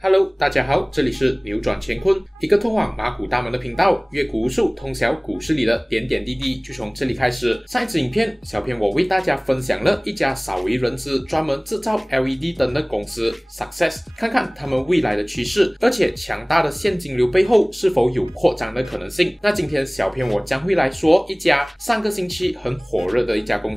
Hello，大家好，这里是扭转乾坤，一个通往马股大门的频道，阅股无数，通晓股市里的点点滴滴，就从这里开始。上一支影片，小片我为大家分享了一家少为人知、专门制造 LED 灯的公司 Success，看看他们未来的趋势，而且强大的现金流背后是否有扩张的可能性。那今天小片我将会来说一家上个星期很火热的一家公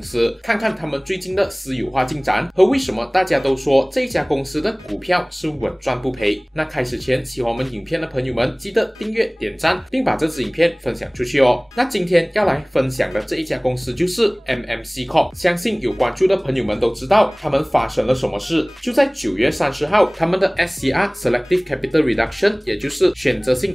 司，看看他们最近的私有化进展和为什么大家都说这家公司的股票是稳赚不。赔。那开始前，喜欢我们影片的朋友们，记得订阅、点赞，并把这支影片分享出去哦。那今天要来分享的这一家公司就是 MMC Corp，相信有关注的朋友们都知道他们发生了什么事。就在九月三十号，他们的 SCR Selective Capital Reduction，也就是选择性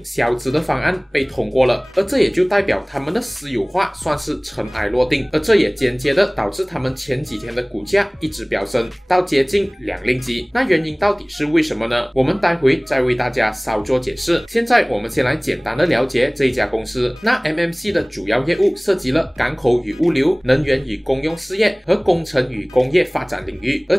消资的方案被通过了，而这也就代表他们的私有化算是尘埃落定，而这也间接的导致他们前几天的股价一直飙升到接近两令吉。那原因到底是为什么呢？我们。我们待会再为大家稍作解释。现在我们先来简单的了解这一家公司。那 MMC 的主要业务涉及了港口与物流、能源与公用事业和工程与工业发展领域。而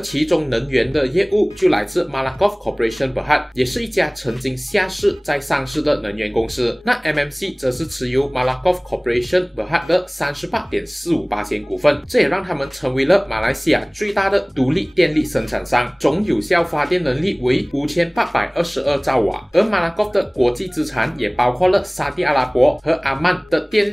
其中能源的业务就来自 Malakoff Corporation Berhad，也是一家曾经下市在上市的能源公司。那 MMC 则是持有 Malakoff Corporation Berhad 的三十八点四五八千股份，这也让他们成为了马来西亚最大的独立电力生产商，总有效发电能力为五千。八百二十二兆瓦，而马拉戈的国际资产也包括了沙地阿拉伯和阿曼的电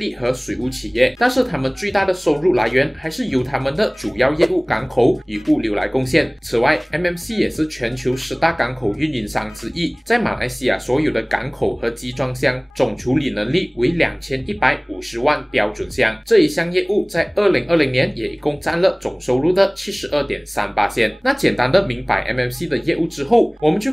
力和水务企业，但是他们最大的收入来源还是由他们的主要业务港口与物流来贡献。此外，MMC 也是全球十大港口运营商之一，在马来西亚所有的港口和集装箱总处理能力为两千一百五十万标准箱。这一项业务在二零二零年也一共占了总收入的七十二点三八千。那简单的明白 MMC 的业务之后，我们就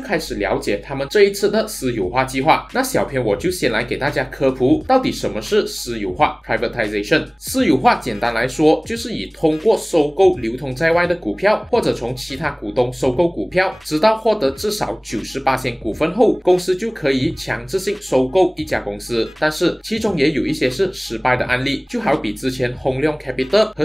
开始。是了解他们这一次的私有化计划。那小片我就先来给大家科普，到底什么是私有化 （privatization）。私有化简单来说，就是以通过收购流通在外的股票，或者从其他股东收购股票，直到获得至少九十八千股份后，公司就可以强制性收购一家公司。但是其中也有一些是失败的案例，就好比之前 Hong Leong Capital 和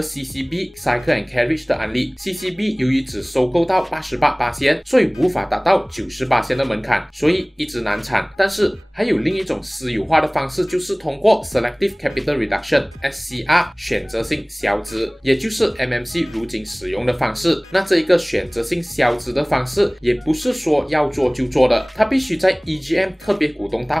CCB Cycle and Carriage 的案例。CCB 由于只收购到八十八八千，所以无法达到九十。八千的门槛，所以一直难产。但是还有另一种私有化的方式，就是通过 Selective Capital Reduction（SCR） 选择性消资，也就是 MMC 如今使用的方式。那这一个选择性消资的方式，也不是说要做就做的，它必须在 EGM 特别股东大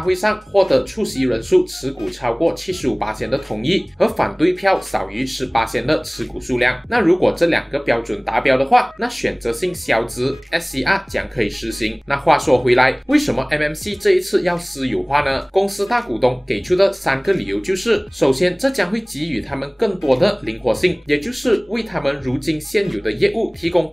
会上获得出席人数持股超过七十五八千的同意，和反对票少于十八千的持股数量。那如果这两个标准达标的话，那选择性消资 SCR 将可以实行。那话说回来，为什么 MMC 这一次要私有化呢？公司大股东给出的三个理由就是：首先，这将会给予他们更多的灵活性，也就是为他们如今现有的业务提供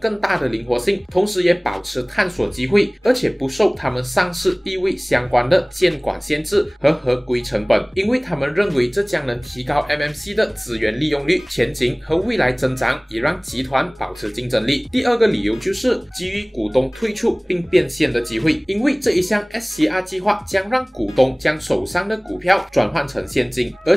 更大的灵活性，同时也保持探索机会，而且不受他们上市地位相关的监管限制和合规成本，因为他们认为这将能提高 MMC 的资源利用率、前景和未来增长，也让集团保持竞争力。第二个理由就是基于股东退出并变现。的机会，因为这一项 SCR 计划将让股东将手上的股票转换成现金，而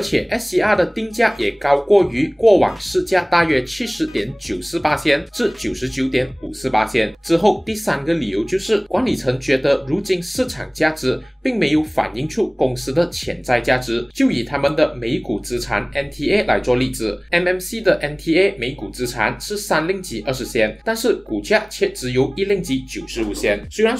且 SCR 的定价也高过于过往市价大约七十点九四八千至九十九点五四八千。之后第三个理由就是管理层觉得如今市场价值。并没有反映出公司的潜在价值。就以他们的每股资产 NTA 来做例子，MMC 的 NTA 每股资产是三令级二十仙，但是股价却只有一令级九十五仙。虽然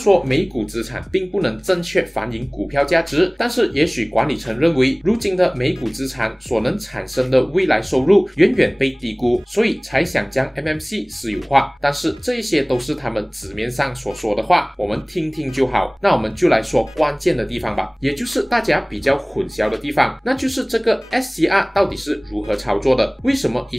说每股资产并不能正确反映股票价值，但是也许管理层认为，如今的每股资产所能产生的未来收入远远被低估，所以才想将 MMC 私有化。但是这些都是他们纸面上所说的话，我们听听就好。那我们就来说关键。的地方吧，也就是大家比较混淆的地方，那就是这个 SCR 到底是如何操作的？为什么一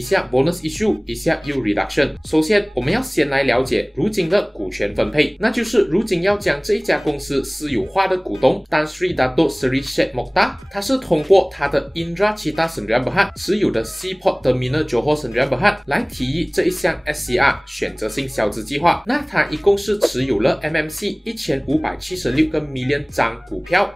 下 bonus issue，一下又 reduction？首先，我们要先来了解如今的股权分配，那就是如今仅要将这一家公司私有化的股东 Dan Sri Dato Sri s h e t m o k t a 他是通过他的 Indra Cita Sdn Bhd 持有的 Seaport Terminal Johor Sdn Bhd 来提议这一项 SCR 选择性消资计划。那他一共是持有了 MMC 一千五百七十六个 million 张。股票，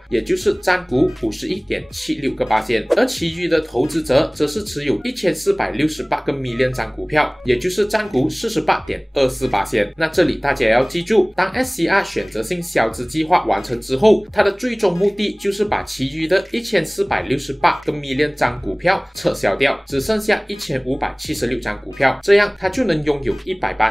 也就是占股五十一点七六个八仙，而其余的投资者则是持有一千四百六十八个 million 张股票，也就是占股四十八点二四八千。那这里大家要记住，当 SCR 选择性消资计划完成之后，它的最终目的就是把其余的一千四百六十八个密恋张股票撤销掉，只剩下一千五百七十六张股票，这样它就能拥有一百八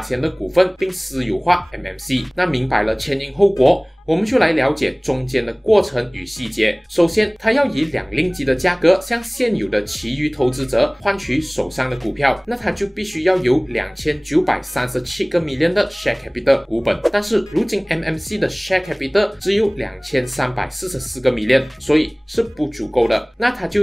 千的股份，并私有化 MMC。那明白了前因后果。我们就来了解中间的过程与细节。首先，他要以两令吉的价格向现有的其余投资者换取手上的股票，那他就必须要有两千九百三十七个 million 的 share capital 股本。但是如今 MMC 的 share capital 只有两千三百四十四个 million，所以是不足够的。那他就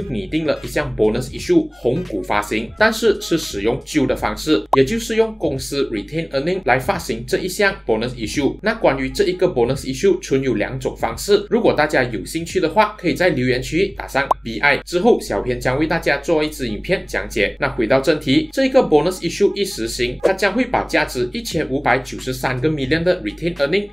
拟定了一项 bonus issue 红股发行，但是是使用旧的方式，也就是用公司 retain earning 来发行这一项 bonus issue。那关于这一个 bonus issue，存有两种方式，如果大家有兴趣的话，可以在留言区打上 BI，之后小编将为大家做一支影片讲解。那回到正题，这一个 bonus issue 一实行，它将会把价值一千五百九十三个 million 的 retain earning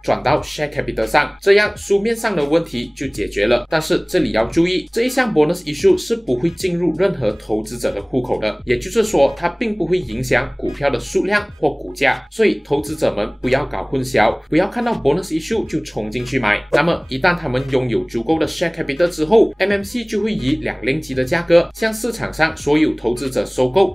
转到 share capital 上，这样书面上的问题就解决了。但是这里要注意，这一项 bonus issue 是不会进入任何投资者的户口的，也就是说，它并不会影响股票的数量或股价。所以投资者们不要搞混淆，不要看到 bonus issue 就冲进。去买，那么一旦他们拥有足够的 share capital 之后，MMC 就会以两令吉的价格向市场上所有投资者收购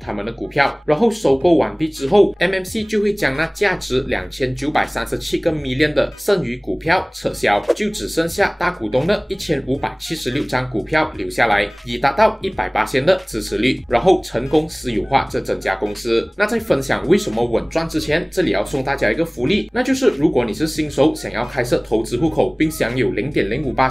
他们的股票，然后收购完毕之后，MMC 就会将那价值两千九百三十七个 million 的剩余股票撤销，就只剩下大股东的一千五百七十六张股票留下来，以达到一百八千的支持率，然后成功私有化这整家公司。那在分享为什么稳赚之前，这里要送大家一个福利，那就是如果你是新手，想要开设投资。户口并享有零点零五八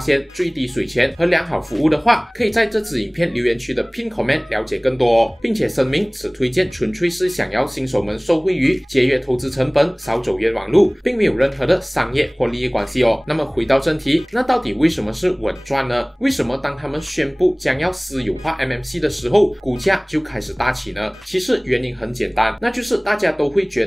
仙最低水钱和良好服务的话，可以在这支影片留言区的 pin comment 了解更多，并且声明此推荐纯粹是想要新手们受惠于节约投资成本，少走冤枉路，并没有任何的商业或利益关系哦。那么回到正题，那到底为什么是稳赚呢？为什么当他们宣布将要私有化 MMC 的时候，股价就开始大起呢？其实原因很简单，那就是大家都会觉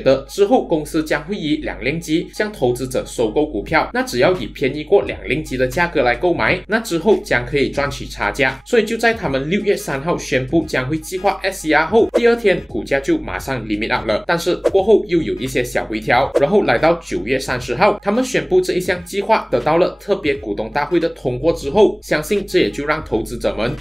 得之后公司将会以两令吉向投资者收购股票，那只只要以便宜过两令吉的价格来购买，那之后将可以赚取差价。所以就在他们六月三号宣布将会计划 SCR 后，第二天股价就马上 limit up 了。但是过后又有一些小回调，然后来到九月三十号，他们宣布这一项计划得到了特别股东大会的通过之后，相信这也就让投资者们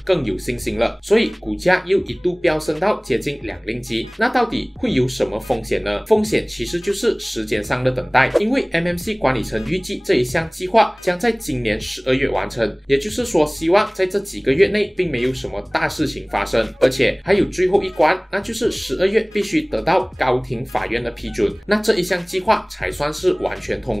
更有信心了。所以股价又一度飙升到接近两令吉。那到底会有什么风险呢？风险其实就是时间上的等待，因为 MMC 管理层预计这一一项。计划将在今年十二月完成，也就是说，希望在这几个月内并没有什么大事情发生，而且还有最后一关，那就是十二月必须得到高庭法院的批准，那这一项计划才算是完全通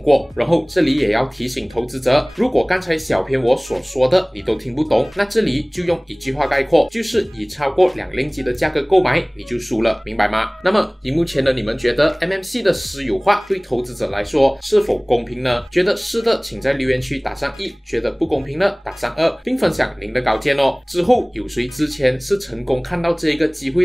过。然后这里也要提醒投资者，如果刚才小片我所说的你都听不懂，那这里就用一句话概括，就是以超过两令吉的价格购买，你就输了，明白吗？那么荧幕前的你们觉得 MMC 的私有化对投资者来说是否公平呢？觉得是的。请在留言区打上一，觉得不公平的打上二，并分享您的高见哦。之后有谁之前是成功看到这一个机会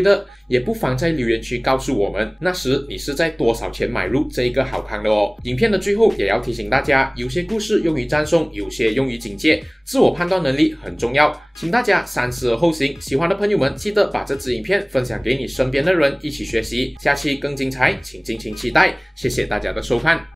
的，也不妨在留言区告诉我们，那时你是在多少钱买入这一个好康的哦。影片的最后也要提醒大家，有些故事用于赞颂，有些用于警戒，自我判断能力很重要，请大家三思而后行。喜欢的朋友们记得把这支影片分享给你身边的人一起学习，下期更精彩，请敬请期待。谢谢大家的收看。